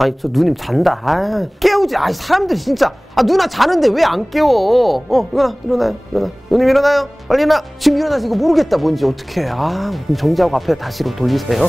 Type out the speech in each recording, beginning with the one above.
아니 저 누님 잔다. 아 깨우지. 아이 사람들이 진짜. 아 누나 자는데 왜 안 깨워? 어 일어나 일어나요 일어나. 누님 일어나요. 빨리 일어나. 지금 일어나서 이거 모르겠다 뭔지 어떻게? 아 정지하고 앞에 다시로 돌리세요.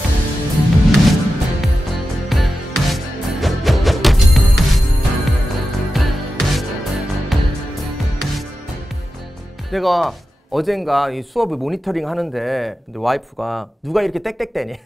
내가 어젠가 이 수업을 모니터링 하는데 근데 와이프가 누가 이렇게 땡땡대니?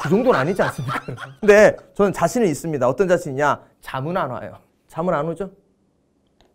그 정도는 아니지 않습니까? 근데 저는 자신은 있습니다. 어떤 자신이냐? 잠은 안 와요. 잠은 안 오죠?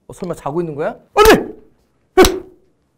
어, 설마 자고 있는 거야? 언니!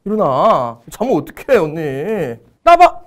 일어나. 자면 어떡해, 언니. 나봐!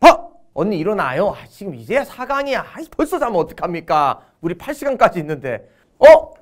봐! 언니 일어나요. 아, 지금 이제야 4강이야. 아, 벌써 자면 어떡합니까? 우리 8시간까지 있는데. 어?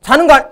자는 거 아니...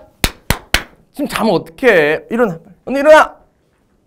지금 자면 어떡해. 일어나. 언니 일어나!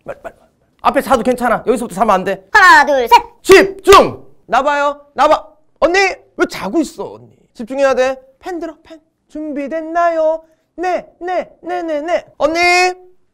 빨리, 빨리. 앞에 자도 괜찮아. 여기서부터 자면 안 돼. 하나, 둘, 셋. 집중! 나봐요. 나봐. 언니 왜 자고 있어 언니. 집중해야 돼. 펜 들어 펜. 준비됐나요? 네, 네, 네, 네, 네. 언니,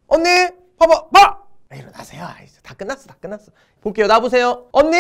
언니, 봐봐, 봐. 아, 일어나세요. 아, 이제 다 끝났어, 다 끝났어. 볼게요. 나 보세요. 언니,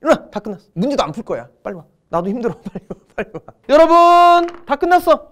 일어나. 다 끝났어. 문제도 안 풀 거야. 빨리 와. 나도 힘들어. 빨리 와, 빨리 와. 여러분, 다 끝났어.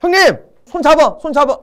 형님, 손 잡아, 손 잡아.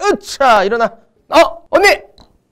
으차, 일어나. 어, 언니.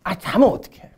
아, 자면 어떡해.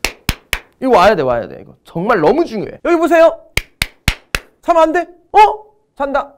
이거 와야 돼, 와야 돼. 이거 정말 너무 중요해. 여기 보세요. 자면 안 돼. 어? 잔다.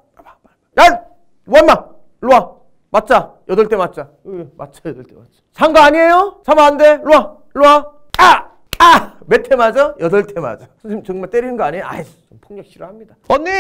야, 원마, 일로 와. 맞자. 여덟 대 맞자. 여기 맞자, 여덟 대 맞자. 잔거 아니에요? 자면 안 돼. 일로 와, 일로 와. 아, 아, 몇 대 맞아? 여덟 대 맞아. 선생님 정말 때리는 거 아니에요? 아이, 좀 폭력 싫어합니다. 언니,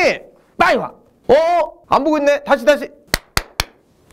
빨리 와. 어, 안 보고 있네. 다시, 다시.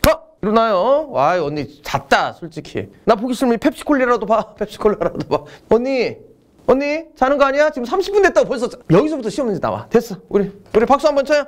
어? 일어나요. 와, 언니 잤다, 솔직히. 나 보기 싫으면 펩시콜라라도 봐. 펩시콜라라도 봐. 언니, 언니 자는 거 아니야? 지금 30분 됐다고 벌써 자- 여기서부터 시험 문제 나와. 됐어. 우리 우리 박수 한번 쳐요.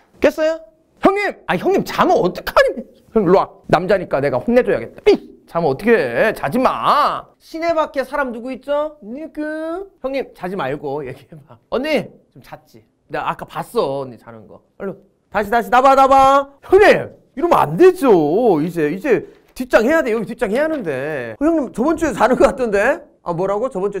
깼어요? 형님, 아 형님 자면 어떡하니? 형 일로 와. 남자니까 내가 혼내줘야겠다. 이! 자면 어떻게 해? 자지 마. 시내 밖에 사람 누구 있죠? 니그. 형님 자지 말고 얘기해봐. 언니 좀 잤지. 내가 아까 봤어 언니 자는 거. 얼른 다시 다시 나봐 나봐. 형님 이러면 안 되죠. 이제 이제 뒷장 해야 돼. 여기 뒷장 해야 하는데. 어, 형님 저번 주에 자는 거 같던데? 아 뭐라고? 저번 주에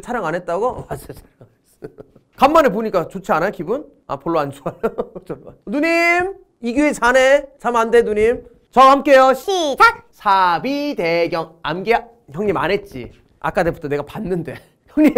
촬영 안 했다고? 맞아 촬영. 간만에 보니까 좋지 않아요 기분? 아 별로 안 좋아요. 누님 이규희 자네 자면 안돼 누님. 저와 함께요. 시작. 사비대경 암기야 형님 안 했지 아까 내부터 내가 봤는데 형님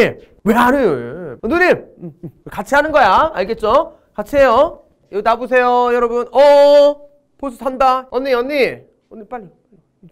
왜 안 해요 누님 음, 음, 같이 하는 거야 알겠죠 같이 해요 여기 나보세요 여러분 어 벌써 산다 언니 언니 언니 빨리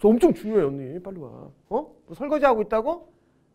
저 엄청 중요해 언니 빨리 와 어? 뭐 설거지 하고 있다고?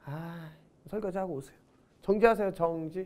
아 설거지 하고 오세요. 정지하세요 정지.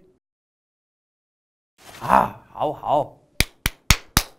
아 아우 아우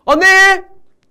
언니!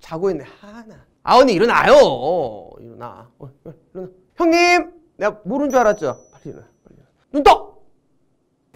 자고 있네 하나. 아 언니 일어나요. 일어나. 어, 어, 일어나. 형님! 내가 모르는 줄 알았죠? 빨리 일어나 빨리 일어나. 눈 떠!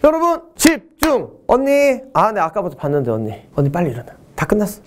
여러분 집중! 언니! 아내 아까부터 봤는데 언니. 언니 빨리 일어나. 다 끝났어.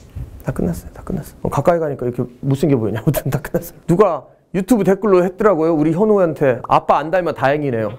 다 끝났어요 다 끝났어. 어, 가까이 가니까 이렇게 못생겨 보이냐? 아무튼 다 끝났어 누가 유튜브 댓글로 했더라고요. 우리 현우한테 아빠 안 닮아 다행이네요.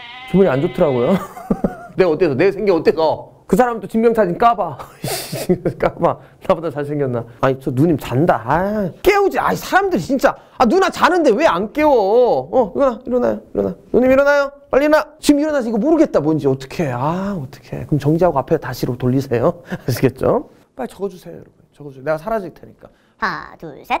기분이 안 좋더라고요. 내가 어때서? 내 생겨 어때서? 그 사람도 증명사진 까봐. 까봐. 나보다 잘생겼나? 아니 저 누님 잔다. 아 깨우지. 아이 사람들이 진짜. 아 누나 자는데 왜 안 깨워? 어 일어나 일어나요. 일어나. 누님 일어나요? 빨리 일어나. 지금 일어나서 이거 모르겠다. 뭔지 어떡해? 아 어떡해? 그럼 정지하고 앞에 다시로 돌리세요. 아시겠죠? 빨리 적어주세요 여러분. 적어주세요. 내가 사라질 테니까. 하나, 둘, 셋.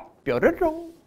뾰로롱. 에?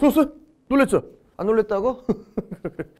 줬어 놀랬죠 안 놀랬다고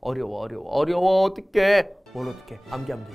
어려워 어려워 어려워 어떡해 뭘 어떡해 암기하면 돼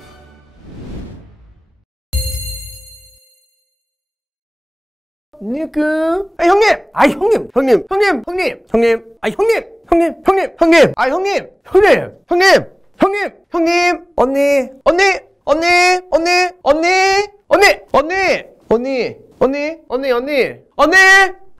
니그 아 형님 아 형님 형님 형님 형님 형님 아 형님 형님 형님 형님 아 형님 형님 형님 형님 형님 언니 언니 언니 언니 언니 언니 언니 언니 언니 언니 언니 언니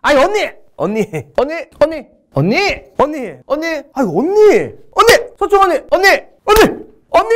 아이 언니 언니 언니 언니 언니 언니 언니 아이 언니 언니 서쪽 언니 언니 언니 언니